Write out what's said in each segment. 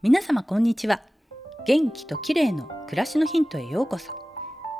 皆様こんにちは。元気と綺麗の暮らしのヒントへようこそ。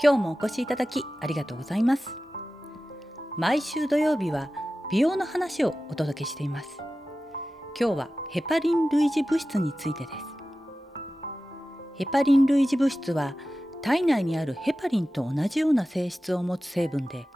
今日もお越しいただきありがとうございます。毎週土曜日は美容の話をお届けしています。今日はヘパリン類似物質についてです。ヘパリン類似物質は体内にあるヘパリンと同じような性質を持つ成分で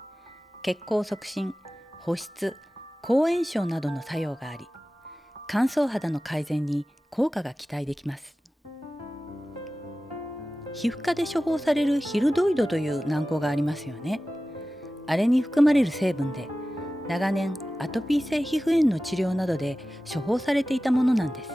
血行促進保湿抗炎症などの作用があり乾燥肌の改善に効果が期待できます。皮膚科で処方されるヒルドイドという軟膏がありますよね。あれに含まれる成分で長年アトピー性皮膚炎の治療などで処方されていたものなんです。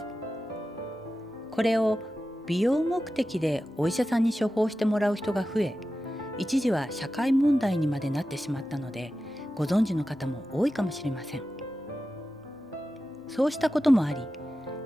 これを美容目的でお医者さんに処方してもらう人が増え一時は社会問題にまでなってしまったのでご存知の方も多いかもしれません。そうしたこともあり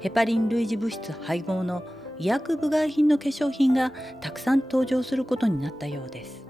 ヘパリン類似物質配合の医薬部外品の化粧品がたくさん登場することになったようです。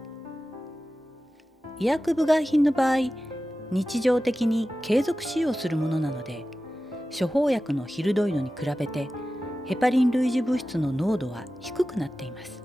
医薬部外品の場合日常的に継続使用するものなので処方薬のヒルドイドに比べてヘパリン類似物質の濃度は低くなっています。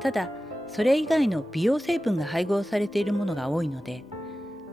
ただそれ以外の美容成分が配合されているものが多いので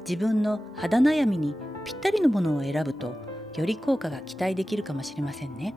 自分の肌悩みにぴったりのものを選ぶとより効果が期待できるかもしれませんね。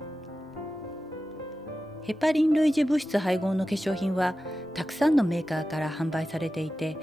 ヘパリン類似物質配合の化粧品はたくさんのメーカーから販売されていて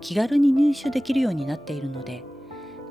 気軽に入手できるようになっているので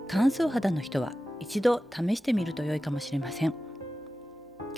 乾燥肌の人は一度試してみると良いかもしれません。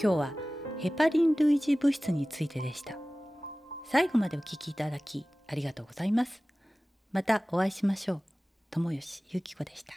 今日はヘパリン類似物質についてでした。最後までお聞きいただきありがとうございます。またお会いしましょう。友吉ゆき子でした。